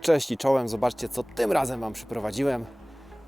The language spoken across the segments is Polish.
Cześć i czołem, zobaczcie co tym razem Wam przyprowadziłem.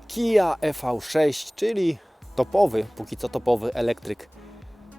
Kia EV6, czyli topowy, póki co topowy elektryk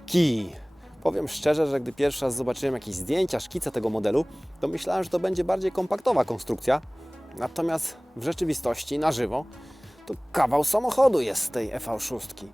Kii. Powiem szczerze, że gdy pierwszy raz zobaczyłem jakieś zdjęcia, szkice tego modelu, to myślałem, że to będzie bardziej kompaktowa konstrukcja. Natomiast w rzeczywistości, na żywo, to kawał samochodu jest z tej EV6.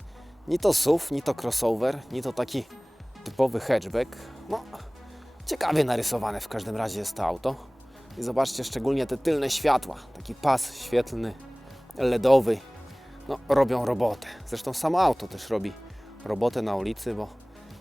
Ni to SUV, ni to crossover, ni to taki typowy hatchback. No, ciekawie narysowane w każdym razie jest to auto. I zobaczcie szczególnie te tylne światła. Taki pas świetlny, LEDowy. No, robią robotę. Zresztą samo auto też robi robotę na ulicy, bo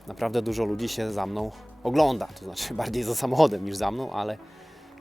naprawdę dużo ludzi się za mną ogląda. To znaczy bardziej za samochodem niż za mną, ale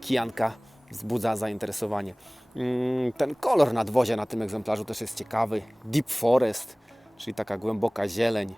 kijanka wzbudza zainteresowanie. Mm, Ten kolor nadwozia na tym egzemplarzu też jest ciekawy. Deep Forest, czyli taka głęboka zieleń.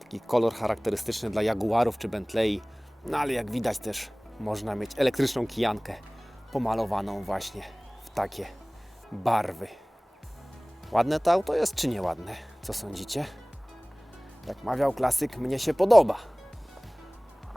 Taki kolor charakterystyczny dla Jaguarów czy Bentley. No ale jak widać też można mieć elektryczną kijankę pomalowaną właśnie w takie barwy. Ładne to auto jest czy nieładne? Co sądzicie? Jak mawiał klasyk, mnie się podoba.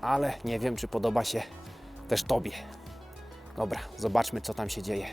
Ale nie wiem, czy podoba się też Tobie. Dobra, zobaczmy, co tam się dzieje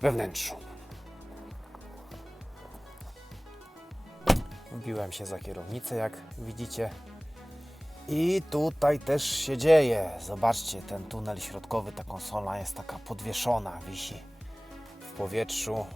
we wnętrzu. Wbiłem się za kierownicę, jak widzicie. I tutaj też się dzieje. Zobaczcie, ten tunel środkowy, ta konsola jest taka podwieszona, wisi w powietrzu.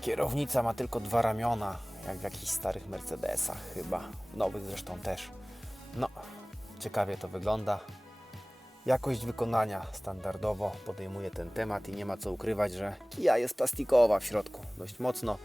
Kierownica ma tylko dwa ramiona, jak w jakichś starych Mercedesach chyba, nowych zresztą też. No, ciekawie to wygląda. Jakość wykonania standardowo podejmuje ten temat i nie ma co ukrywać, że kija jest plastikowa w środku dość mocno,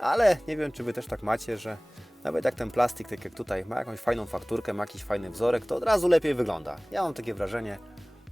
ale nie wiem, czy Wy też tak macie, że nawet jak ten plastik, tak jak tutaj, ma jakąś fajną fakturkę, ma jakiś fajny wzorek, to od razu lepiej wygląda. Ja mam takie wrażenie.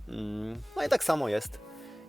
Mm, No i tak samo jest,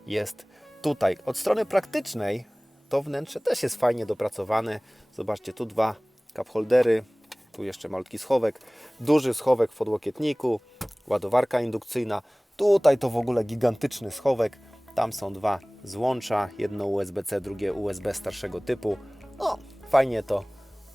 jest tutaj. Od strony praktycznej to wnętrze też jest fajnie dopracowane. Zobaczcie, tu dwa cup holdery, tu jeszcze malutki schowek, duży schowek w podłokietniku, ładowarka indukcyjna. Tutaj to w ogóle gigantyczny schowek. Tam są dwa złącza, jedno USB-C, drugie USB starszego typu. No, fajnie to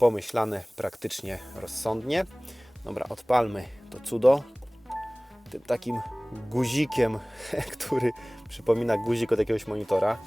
pomyślane, praktycznie, rozsądnie. Dobra, odpalmy to cudo. Tym takim guzikiem, który przypomina guzik od jakiegoś monitora.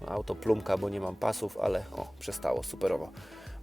No, Auto plumka, bo nie mam pasów, ale o, przestało, superowo.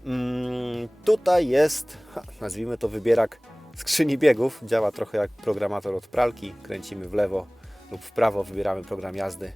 Mm, tutaj jest, nazwijmy to wybierak skrzyni biegów. Działa trochę jak programator od pralki. Kręcimy w lewo lub w prawo, wybieramy program jazdy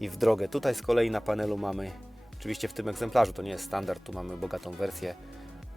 i w drogę. Tutaj z kolei na panelu mamy, oczywiście w tym egzemplarzu to nie jest standard, tu mamy bogatą wersję.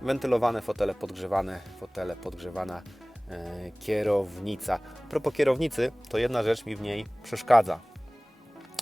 Wentylowane fotele podgrzewane, fotele podgrzewana e, kierownica. A propos kierownicy, to jedna rzecz mi w niej przeszkadza.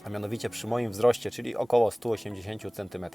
A mianowicie przy moim wzroście, czyli około 180 cm,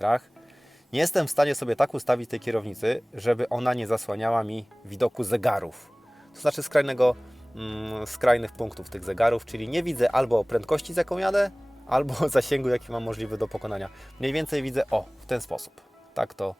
nie jestem w stanie sobie tak ustawić tej kierownicy, żeby ona nie zasłaniała mi widoku zegarów. To znaczy skrajnego, mm, skrajnych punktów tych zegarów, czyli nie widzę albo prędkości, z jaką jadę, albo zasięgu, jaki mam możliwy do pokonania. Mniej więcej widzę, o, w ten sposób. Tak to,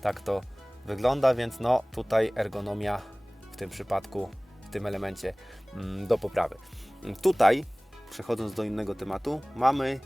tak to wygląda, więc no tutaj ergonomia w tym przypadku, w tym elemencie mm, do poprawy. Tutaj, przechodząc do innego tematu, mamy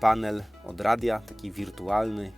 panel od radia, taki wirtualny,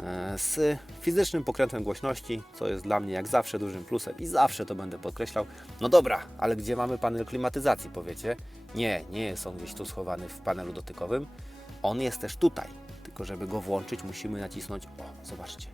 e, z fizycznym pokrętłem głośności, co jest dla mnie jak zawsze dużym plusem i zawsze to będę podkreślał. No dobra, ale gdzie mamy panel klimatyzacji, powiecie? Nie, nie jest on gdzieś tu schowany w panelu dotykowym. On jest też tutaj, tylko żeby go włączyć musimy nacisnąć, o, zobaczcie,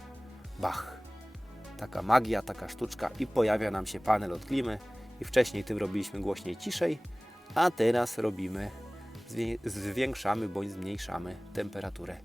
bach. Taka magia, taka sztuczka i pojawia nam się panel od klimy i wcześniej tym robiliśmy głośniej, ciszej, a teraz robimy, zwię- zwiększamy bądź zmniejszamy temperaturę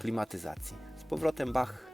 klimatyzacji. Z powrotem bach,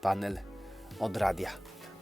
panel od radia.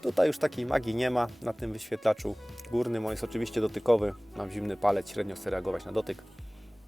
Tutaj już takiej magii nie ma na tym wyświetlaczu górnym. On jest oczywiście dotykowy. Mam zimny palec, średnio chcę reagować na dotyk.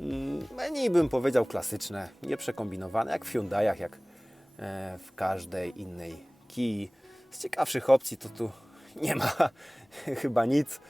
Mm, Menu bym powiedział klasyczne, nieprzekombinowane, jak w Hyundaiach, jak e, w każdej innej Kii. Z ciekawszych opcji to tu nie ma chyba nic.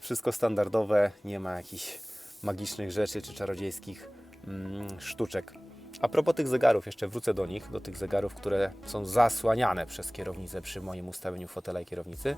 Wszystko standardowe, nie ma jakichś magicznych rzeczy czy czarodziejskich mm, sztuczek. A propos tych zegarów, jeszcze wrócę do nich, do tych zegarów, które są zasłaniane przez kierownicę przy moim ustawieniu fotela i kierownicy.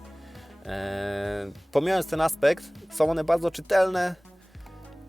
Eee, pomijając ten aspekt, są one bardzo czytelne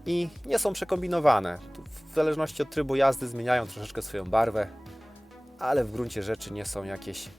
i nie są przekombinowane. W zależności od trybu jazdy zmieniają troszeczkę swoją barwę, ale w gruncie rzeczy nie są jakieś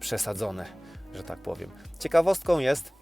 przesadzone, że tak powiem. Ciekawostką jest,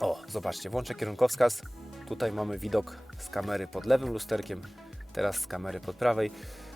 o, zobaczcie, włączę kierunkowskaz. Tutaj mamy widok z kamery pod lewym lusterkiem, teraz z kamery pod prawej,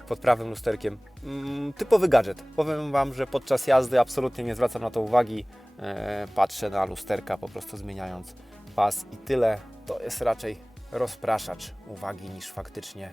pod prawym lusterkiem. Mm, typowy gadżet. Powiem Wam, że podczas jazdy absolutnie nie zwracam na to uwagi. E, patrzę na lusterka, po prostu zmieniając pas i tyle. To jest raczej rozpraszacz uwagi niż faktycznie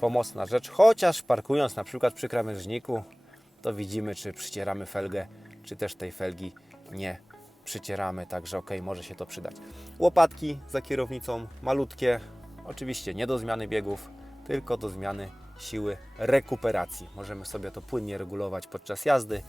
pomocna rzecz. Chociaż parkując na przykład przy krawężniku, to widzimy, czy przycieramy felgę, czy też tej felgi nie przycieramy, także ok, może się to przydać. Łopatki za kierownicą, malutkie, oczywiście nie do zmiany biegów, tylko do zmiany siły rekuperacji. Możemy sobie to płynnie regulować podczas jazdy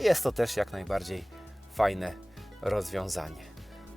i jest to też jak najbardziej fajne rozwiązanie.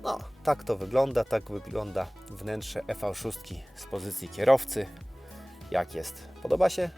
No, tak to wygląda, tak wygląda wnętrze EV6 z pozycji kierowcy. Jak jest? Podoba się?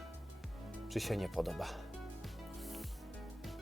Czy się nie podoba?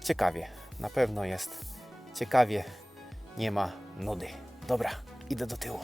Ciekawie, na pewno jest ciekawie, nie ma nudy. Dobra, idę do tyłu.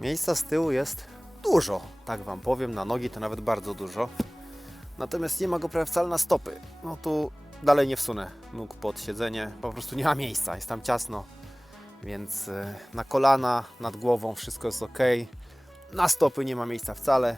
Miejsca z tyłu jest dużo, tak Wam powiem, na nogi to nawet bardzo dużo. Natomiast nie ma go prawie wcale na stopy. No tu dalej nie wsunę nóg pod siedzenie, po prostu nie ma miejsca, jest tam ciasno. Więc e, na kolana, nad głową wszystko jest ok. Na stopy nie ma miejsca wcale,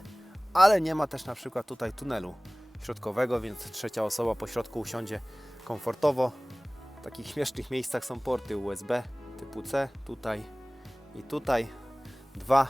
ale nie ma też na przykład tutaj tunelu środkowego, więc trzecia osoba po środku usiądzie komfortowo. W takich śmiesznych miejscach są porty USB typu C, tutaj i tutaj. Dwa,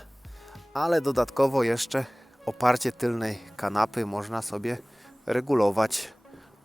ale dodatkowo jeszcze oparcie tylnej kanapy można sobie regulować.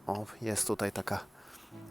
O, jest tutaj taka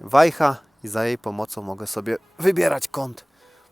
wajcha i za jej pomocą mogę sobie wybierać kąt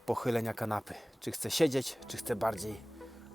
pochylenia kanapy. Czy chcę siedzieć, czy chcę bardziej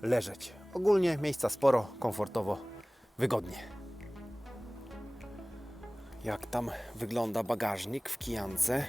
leżeć. Ogólnie miejsca sporo, komfortowo, wygodnie. Jak tam wygląda bagażnik w Kijance?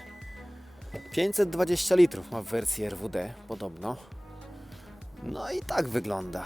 520 litrów ma w wersji RWD podobno. No i tak wygląda.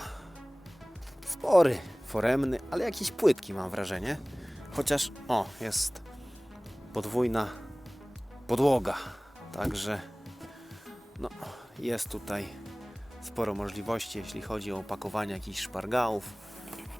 Spory, foremny, ale jakiś płytki mam wrażenie. Chociaż, o, jest podwójna podłoga. Także, no, jest tutaj sporo możliwości, jeśli chodzi o opakowanie jakichś szpargałów.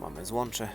Mamy złącze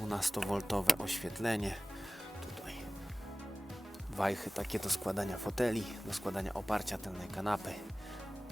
12V oświetlenie. Wajchy takie do składania foteli, do składania oparcia tylnej kanapy.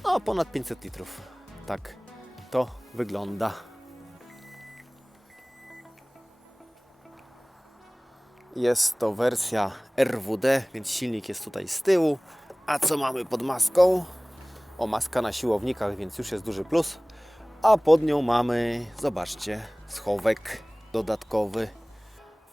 No, ponad 500 litrów. Tak to wygląda. Jest to wersja RWD, więc silnik jest tutaj z tyłu. A co mamy pod maską? O, maska na siłownikach, więc już jest duży plus. A pod nią mamy, zobaczcie, schowek dodatkowy.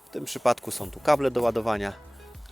W tym przypadku są tu kable do ładowania,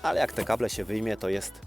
ale jak te kable się wyjmie, to jest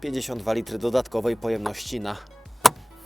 52 litry dodatkowej pojemności na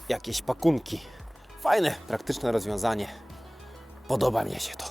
jakieś pakunki. Fajne, praktyczne rozwiązanie. Podoba mi się to.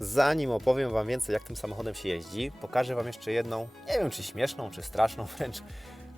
Zanim opowiem Wam więcej, jak tym samochodem się jeździ, pokażę Wam jeszcze jedną, nie wiem czy śmieszną, czy straszną wręcz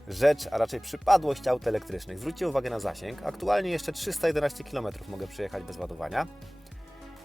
rzecz, a raczej przypadłość aut elektrycznych. Zwróćcie uwagę na zasięg. Aktualnie jeszcze 311 km mogę przejechać bez ładowania.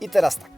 I teraz tak,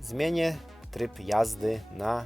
zmienię tryb jazdy na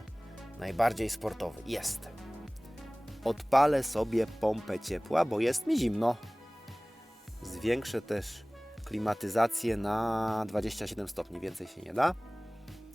najbardziej sportowy. Jest. Odpalę sobie pompę ciepła, bo jest mi zimno. Zwiększę też klimatyzację na 27 stopni, więcej się nie da.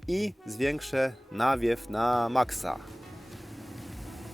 I zwiększę nawiew na maksa.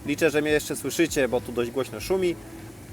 Liczę, że mnie jeszcze słyszycie, bo tu dość głośno szumi,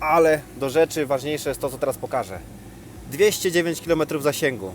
ale do rzeczy ważniejsze jest to, co teraz pokażę. 209 km zasięgu.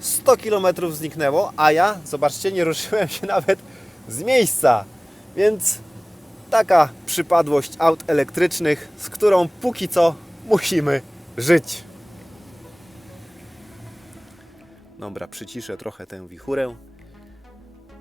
100 km zniknęło, a ja, zobaczcie, nie ruszyłem się nawet z miejsca. Więc taka przypadłość aut elektrycznych, z którą póki co musimy żyć. Dobra, przyciszę trochę tę wichurę.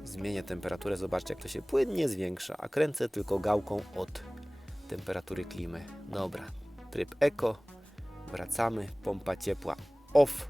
Zmienię temperaturę, zobaczcie jak to się płynnie zwiększa, a kręcę tylko gałką od temperatury klimy. Dobra, tryb eko, wracamy, pompa ciepła off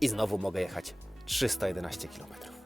i znowu mogę jechać 311 km.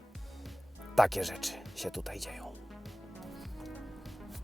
Takie rzeczy się tutaj dzieją.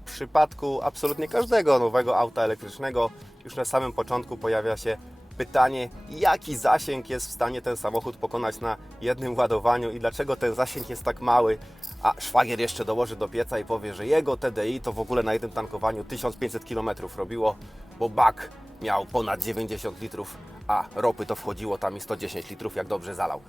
W przypadku absolutnie każdego nowego auta elektrycznego już na samym początku pojawia się pytanie, jaki zasięg jest w stanie ten samochód pokonać na jednym ładowaniu i dlaczego ten zasięg jest tak mały, a szwagier jeszcze dołoży do pieca i powie, że jego TDI to w ogóle na jednym tankowaniu 1500 km robiło, bo bak miał ponad 90 litrów, a ropy to wchodziło tam i 110 litrów, jak dobrze zalał.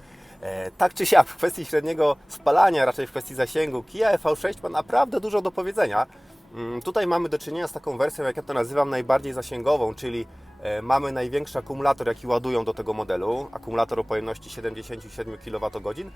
E, tak czy siak, w kwestii średniego spalania, raczej w kwestii zasięgu, Kia EV6 ma naprawdę dużo do powiedzenia. Mm, Tutaj mamy do czynienia z taką wersją, jak ja to nazywam, najbardziej zasięgową, czyli E, Mamy największy akumulator, jaki ładują do tego modelu, akumulator o pojemności 77 kWh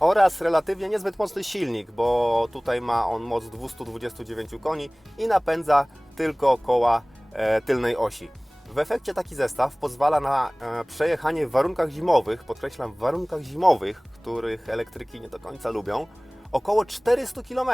oraz relatywnie niezbyt mocny silnik, bo tutaj ma on moc 229 koni i napędza tylko koła e, tylnej osi. W efekcie taki zestaw pozwala na e, przejechanie w warunkach zimowych, podkreślam w warunkach zimowych, których elektryki nie do końca lubią, około 400 km.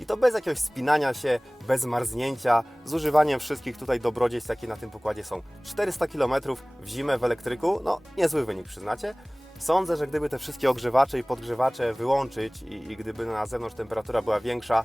I to bez jakiegoś spinania się, bez marznięcia, z używaniem wszystkich tutaj dobrodziejstw, jakie na tym pokładzie są. 400 km w zimę w elektryku, no niezły wynik, przyznacie. Sądzę, że gdyby te wszystkie ogrzewacze i podgrzewacze wyłączyć i, i gdyby na zewnątrz temperatura była większa,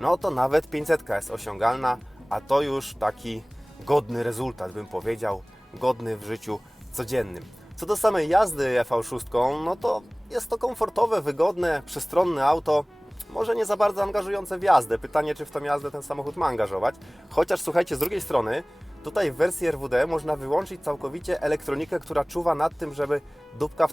no to nawet 500 jest osiągalna, a to już taki godny rezultat, bym powiedział, godny w życiu codziennym. Co do samej jazdy EV6, no to jest to komfortowe, wygodne, przestronne auto, może nie za bardzo angażujące w jazdę. Pytanie, czy w tą jazdę ten samochód ma angażować. Chociaż słuchajcie, z drugiej strony, tutaj w wersji RWD można wyłączyć całkowicie elektronikę, która czuwa nad tym, żeby dupka w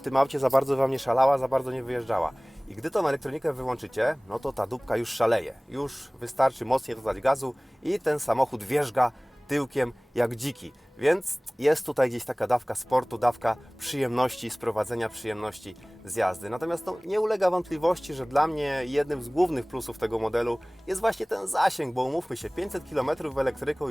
tym aucie za bardzo Wam nie szalała, za bardzo nie wyjeżdżała. I gdy tą elektronikę wyłączycie, no to ta dupka już szaleje. Już wystarczy mocniej dodać gazu i ten samochód wierzga tyłkiem jak dziki. Więc jest tutaj gdzieś taka dawka sportu, dawka przyjemności, sprowadzenia przyjemności z jazdy. Natomiast no, nie ulega wątpliwości, że dla mnie jednym z głównych plusów tego modelu jest właśnie ten zasięg, bo umówmy się, 500 km w elektryku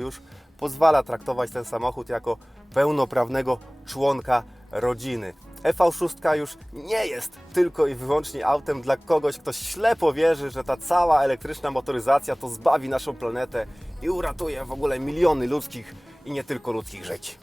już pozwala traktować ten samochód jako pełnoprawnego członka rodziny. EV6 już nie jest tylko i wyłącznie autem dla kogoś, kto ślepo wierzy, że ta cała elektryczna motoryzacja to zbawi naszą planetę i uratuje w ogóle miliony ludzkich i nie tylko ludzkich żyć.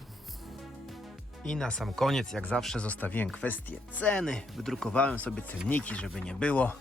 I na sam koniec, jak zawsze, zostawiłem kwestię ceny. Wydrukowałem sobie cenniki, żeby nie było.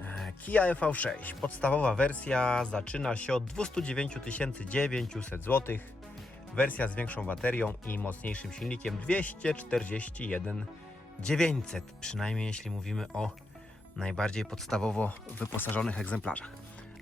E, Kia EV6. Podstawowa wersja zaczyna się od 209 900 zł. Wersja z większą baterią i mocniejszym silnikiem 241 900. Przynajmniej jeśli mówimy o najbardziej podstawowo wyposażonych egzemplarzach.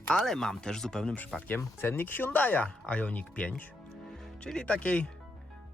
Ale mam też zupełnym przypadkiem cennik Hyundai'a Ioniq 5, czyli takiej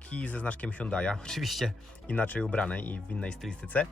Kii ze znaczkiem Hyundai'a, oczywiście inaczej ubranej i w innej stylistyce.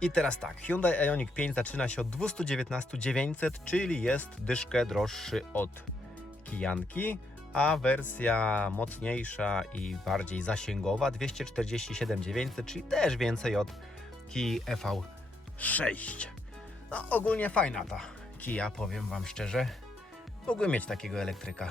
I teraz tak, Hyundai Ioniq 5 zaczyna się od 219 900, czyli jest dyszkę droższy od Kijanki, a wersja mocniejsza i bardziej zasięgowa 247 900, czyli też więcej od Kii EV6. No ogólnie fajna ta Kia, powiem Wam szczerze. Mógłbym mieć takiego elektryka.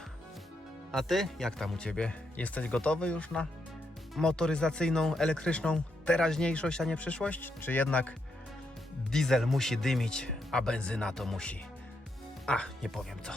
A Ty, jak tam u Ciebie? Jesteś gotowy już na motoryzacyjną, elektryczną teraźniejszość, a nie przyszłość? Czy jednak diesel musi dymić, a benzyna to musi? Ach, nie powiem co.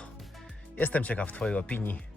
Jestem ciekaw Twojej opinii.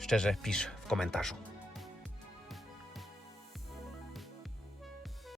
Szczerze, pisz w komentarzu.